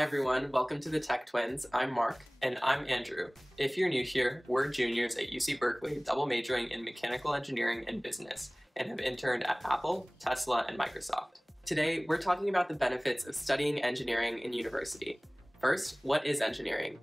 Hi everyone, welcome to the Tech Twins. I'm Mark. And I'm Andrew. If you're new here, we're juniors at UC Berkeley, double majoring in mechanical engineering and business, and have interned at Apple, Tesla, and Microsoft. Today, we're talking about the benefits of studying engineering in university. First, what is engineering?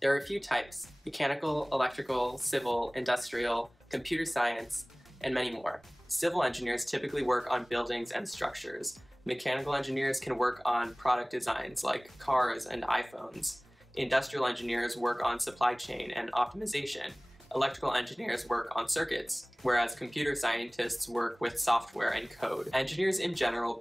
There are a few types, mechanical, electrical, civil, industrial, computer science, and many more. Civil engineers typically work on buildings and structures. Mechanical engineers can work on product designs like cars and iPhones. Industrial engineers work on supply chain and optimization. Electrical engineers work on circuits, whereas computer scientists work with software and code. Engineers in general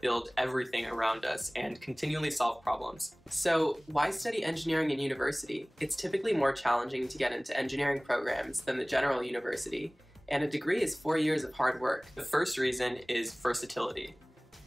build everything around us and continually solve problems. So, why study engineering in university? It's typically more challenging to get into engineering programs than the general university, and a degree is four years of hard work. The first reason is versatility.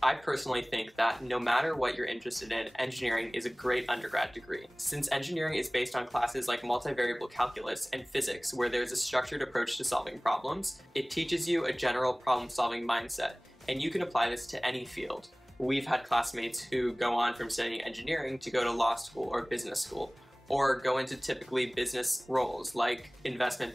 I personally think that no matter what you're interested in, engineering is a great undergrad degree. Since engineering is based on classes like multivariable calculus and physics, where there's a structured approach to solving problems, it teaches you a general problem-solving mindset, and you can apply this to any field. We've had classmates who go on from studying engineering to go to law school or business school, or go into typically business roles like investment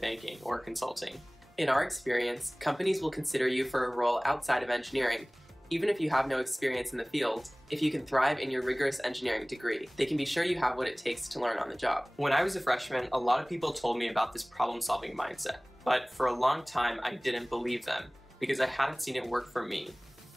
banking or consulting. In our experience, companies will consider you for a role outside of engineering, even if you have no experience in the field, if you can thrive in your rigorous engineering degree, they can be sure you have what it takes to learn on the job. When I was a freshman, a lot of people told me about this problem-solving mindset, but for a long time I didn't believe them because I hadn't seen it work for me.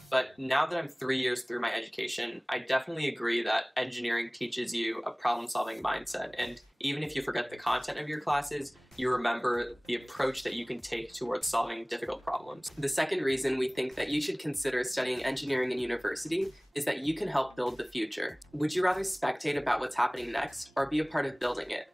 But now that I'm three years through my education, I definitely agree that engineering teaches you a problem-solving mindset. And even if you forget the content of your classes, you remember the approach that you can take towards solving difficult problems. The second reason we think that you should consider studying engineering in university is that you can help build the future. Would you rather spectate about what's happening next or be a part of building it?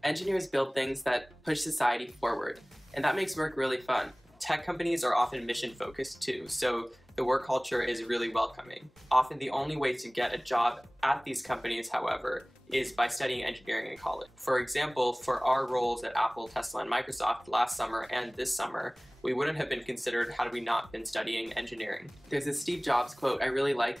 Engineers build things that push society forward, and that makes work really fun. Tech companies are often mission focused too, so the work culture is really welcoming. Often the only way to get a job at these companies, however, is by studying engineering in college. For example, for our roles at Apple, Tesla, and Microsoft last summer and this summer, we wouldn't have been considered had we not been studying engineering. There's a Steve Jobs quote I really like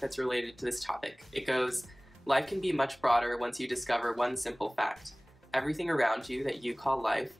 that's related to this topic. It goes, Life can be much broader once you discover one simple fact. Everything around you that you call life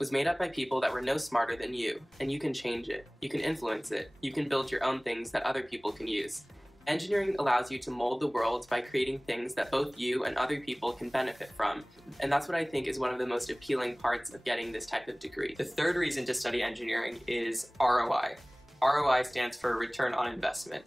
was made up by people that were no smarter than you, and you can change it, you can influence it, you can build your own things that other people can use. Engineering allows you to mold the world by creating things that both you and other people can benefit from, and that's what I think is one of the most appealing parts of getting this type of degree. The third reason to study engineering is ROI. ROI stands for return on investment.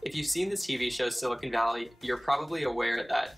If you've seen the TV show Silicon Valley, you're probably aware that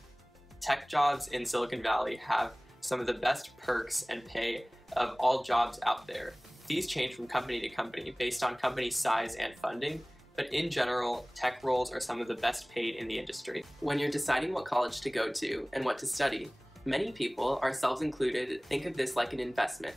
tech jobs in Silicon Valley have some of the best perks and pay of all jobs out there. These change from company to company based on company size and funding, but in general, tech roles are some of the best paid in the industry. When you're deciding what college to go to and what to study, many people, ourselves included, think of this like an investment.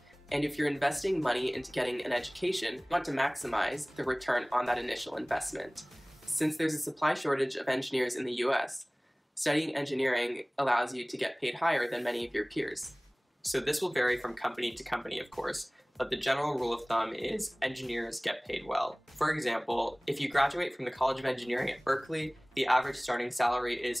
And if you're investing money into getting an education, you want to maximize the return on that initial investment. Since there's a supply shortage of engineers in the US, studying engineering allows you to get paid higher than many of your peers. So this will vary from company to company, of course, but the general rule of thumb is engineers get paid well. For example, if you graduate from the College of Engineering at Berkeley, the average starting salary is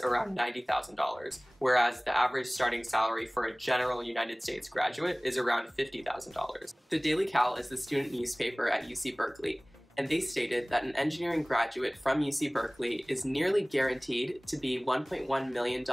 around $90,000, whereas the average starting salary for a general United States graduate is around $50,000. The Daily Cal is the student newspaper at UC Berkeley, and they stated that an engineering graduate from UC Berkeley is nearly guaranteed to be $1.1 million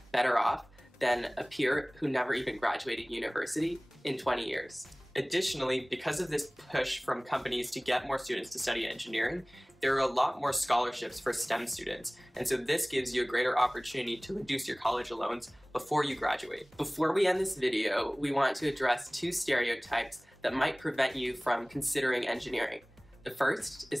better off than a peer who never even graduated university in 20 years. Additionally, because of this push from companies to get more students to study engineering, there are a lot more scholarships for STEM students, and so this gives you a greater opportunity to reduce your college loans before you graduate. Before we end this video, we want to address two stereotypes that might prevent you from considering engineering. The first is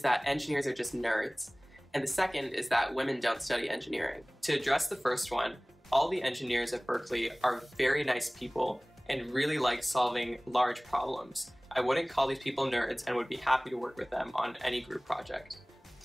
that engineers are just nerds, and the second is that women don't study engineering. To address the first one, all the engineers at Berkeley are very nice people and really like solving large problems. I wouldn't call these people nerds and would be happy to work with them on any group project.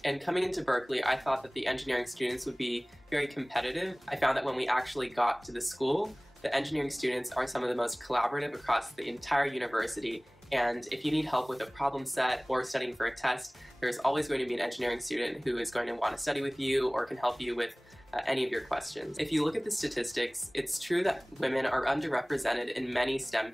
And coming into Berkeley, I thought that the engineering students would be very competitive. I found that when we actually got to the school, the engineering students are some of the most collaborative across the entire university. And if you need help with a problem set or studying for a test, there's always going to be an engineering student who is going to want to study with you or can help you with Uh, any of your questions. If you look at the statistics, it's true that women are underrepresented in many STEM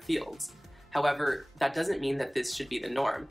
fields. However, that doesn't mean that this should be the norm.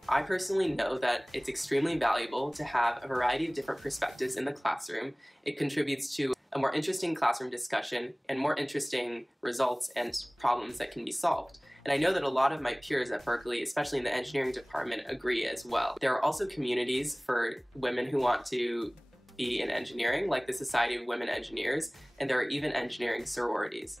I personally know that it's extremely valuable to have a variety of different perspectives in the classroom. It contributes to a more interesting classroom discussion and more interesting results and problems that can be solved. And I know that a lot of my peers at Berkeley, especially in the engineering department, agree as well. There are also communities for women who want to be in engineering, like the Society of Women Engineers, and there are even engineering sororities.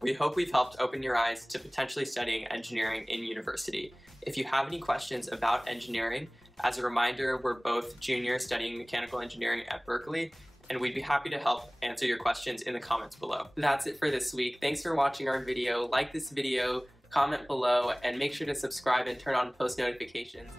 We hope we've helped open your eyes to potentially studying engineering in university. If you have any questions about engineering, as a reminder, we're both juniors studying mechanical engineering at Berkeley, and we'd be happy to help answer your questions in the comments below. That's it for this week. Thanks for watching our video. Like this video, comment below, and make sure to subscribe and turn on post notifications.